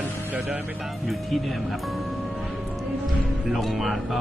คนเดี๋ยวเดินไปตามอยู่ที่เดิมครับ ลงมาก็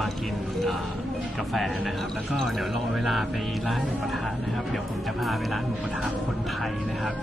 มากินกาแฟนะครับ แล้วก็เดี๋ยวรอเวลาไปร้านหมูกระทะนะครับ เดี๋ยวผมจะพาไปร้านหมูกระทะคนไทยนะครับ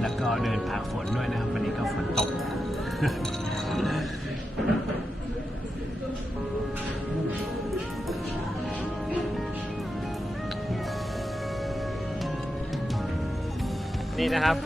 แล้วก็เดินตากฝนด้วยนะครับ วันนี้ก็ฝนตกนี่นะครับ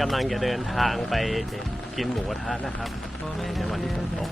กำลังจะเดินทางไป กินหมูกระทะนะครับในวันที่ฝนตก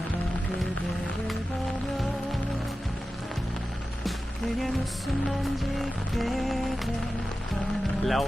แล้ว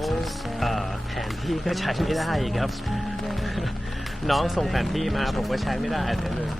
เอ่อแผนที่ก็ใช้ไม่ได้อีกครับ น้องส่งแผนที่มาผมก็ใช้ไม่ได้เลย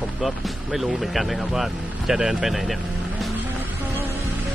ผมก็ไม่รู้เหมือนกันนะครับว่าจะเดินไปไหนเนี่ย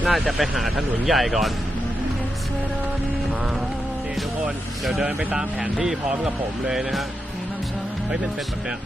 น่าจะไปหาถนนใหญ่ก่อนนี่ทุกคน เดี๋ยวเดินไปตามแผนที่พร้อมกับผมเลยนะฮะ เฮ้ยมันเป็นแบบเนี้ย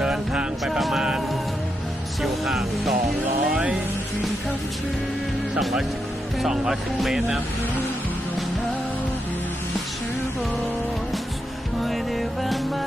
เดินทางไปประมาณอยู่ห่าง 200 200 210 เมตรนะครับ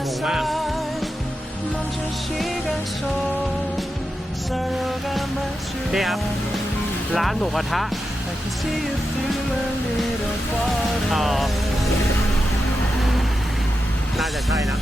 งงมากนี่ครับ ร้านหมูกระทะ อ่อน่าจะใช่นะ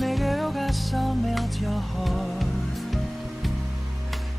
내게로 가서 melt your heart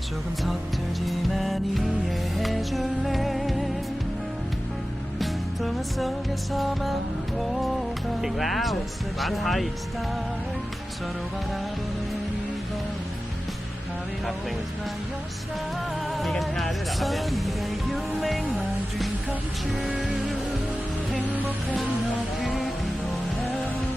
조금 서툴지만 이해해줄래 동화 속에서만 보던 ถึงแล้ว ร้านไทยครับหนึงมีกัญชาด้วยเหรอครับเนี่ย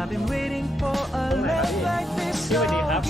I've been waiting for a love like this so สวัสดีครับ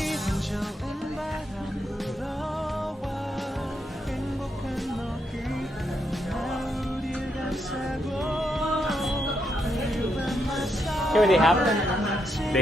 สวัสดี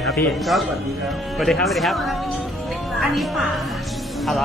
ครับพี่สวัสดีครับสวัสดีครับสวัสดีครับอันนี้ป่าอะอะไร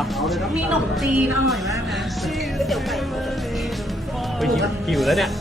มีหนมจีนอร่อยมากนะเตี๋ยวไก่ ไปหิวหิวแล้วเนี่ย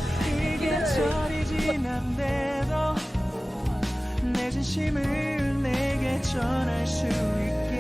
진 않대도 내 진심을 내게 전할 수 있게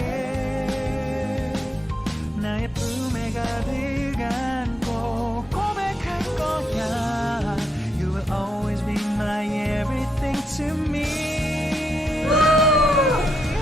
나의 품에 가득 안고 고백할 거야 You will always be my everything to me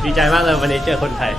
ดีใจมากเลยวันนี้เจอคนไทย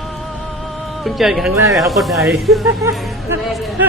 เพิ่งเจอกันครั้งแรกเลยครับคนไทย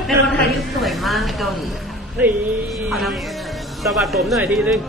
เป็นคนไทยที่สวยมากในเกาหลีค่ะ นี่ ขอนำเสนอ สะบัดผมหน่อยทีนึง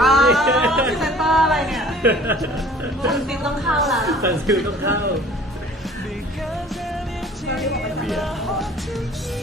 อ๋อพรีเซนเตอร์อะไรเนี่ยซันซิลต้องเข้าแล้วสันซิลต้องเข้า Because anything I hold to you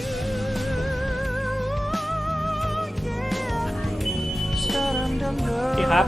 พี่ครับ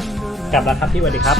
กลับแล้วครับพี่สวัสดีครับ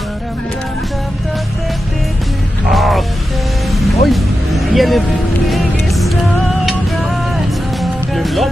อ๋อโอ้ยเยี่ยลืมลืมล้ม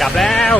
กลับแล้ว